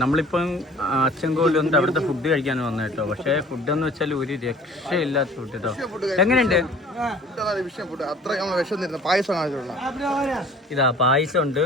നമ്മളിപ്പം അച്ചൻകോവിൽ വന്നിട്ട് അവിടുത്തെ ഫുഡ് കഴിക്കാൻ വന്നു കേട്ടോ. പക്ഷേ ഫുഡ് എന്ന് വെച്ചാൽ ഒരു രക്ഷയില്ലാത്ത ഫുഡ് കേട്ടോ. എങ്ങനെയുണ്ട്? ഇതാ പായസം ഉണ്ട്.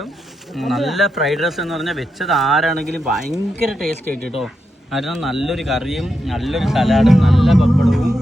നല്ല ഫ്രൈഡ് റൈസ് എന്ന് പറഞ്ഞാൽ വെച്ചത് ആരാണെങ്കിലും ഭയങ്കര ടേസ്റ്റ് ആയിട്ട് കേട്ടോ. കാരണം നല്ലൊരു കറിയും നല്ലൊരു സലാഡും നല്ല പപ്പടവും.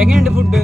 എങ്ങനെയുണ്ട് ഫുഡ്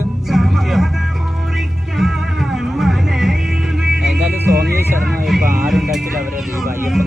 സോമിയ ശർമ്മ ഇപ്പൊ ആരുണ്ടാക്കില്ല അവരെ ദൈവം അയ്യപ്പൻ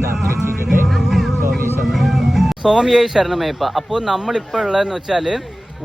സോമിയ ശരണമയ്യപ്പ. അപ്പോൾ നമ്മളിപ്പോൾ ഉള്ളതെന്ന് വെച്ചാൽ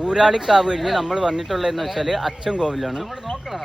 ഊരാളിക്കാവ് കഴിഞ്ഞ് നമ്മൾ വന്നിട്ടുള്ളതെന്ന് വെച്ചാൽ അച്ഛൻ കോവിലാണ്.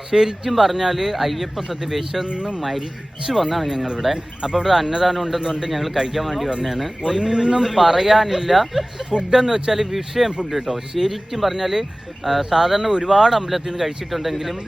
ശരിക്കും പറഞ്ഞാൽ അയ്യപ്പ സത്യ വിശന്ന് മരിച്ചു വന്നാണ് ഞങ്ങൾ ഇവിടെ അപ്പോൾ ഇവിടെ അന്നദാനം ഉണ്ടെന്നുകൊണ്ട് ഞങ്ങൾ കഴിക്കാൻ വേണ്ടി വന്നതാണ്. ഒന്നും പറയാനില്ല. ഫുഡ് എന്ന് വെച്ചാൽ വിഷയം ഫുഡ് കേട്ടോ. ശരിക്കും പറഞ്ഞാൽ സാധാരണ ഒരുപാട് അമ്പലത്തിൽ നിന്ന് കഴിച്ചിട്ടുണ്ടെങ്കിലും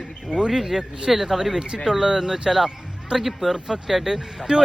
ഒരു രക്ഷയില്ലാത്ത അവർ വെച്ചിട്ടുള്ളത് എന്ന് വെച്ചാൽ അത്രയ്ക്ക് പെർഫെക്റ്റ് ആയിട്ട്.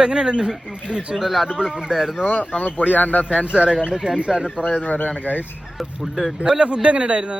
എങ്ങനെയാണ് അടിപൊളി ഫുഡ് ആയിരുന്നു ഫുഡായിരുന്നു. നമ്മൾ പൊടിയാണ്ട ഫാൻസുകാരെ കണ്ട് ഫാൻസുകാരെ പറയുന്നത് വരെയാണ് ഗൈസ് ഫുഡ് അല്ല ഫുഡ് എങ്ങനെ ഉണ്ടായിരുന്നു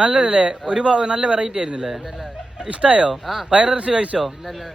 നല്ലതല്ലേ? ഒരു നല്ല വെറൈറ്റി ആയിരുന്നില്ലേ? ഇഷ്ടായോ? വയറിറച്ചി കഴിച്ചോ?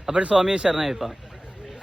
അപ്പോഴും സ്വാമി ശരണ ഇപ്പം.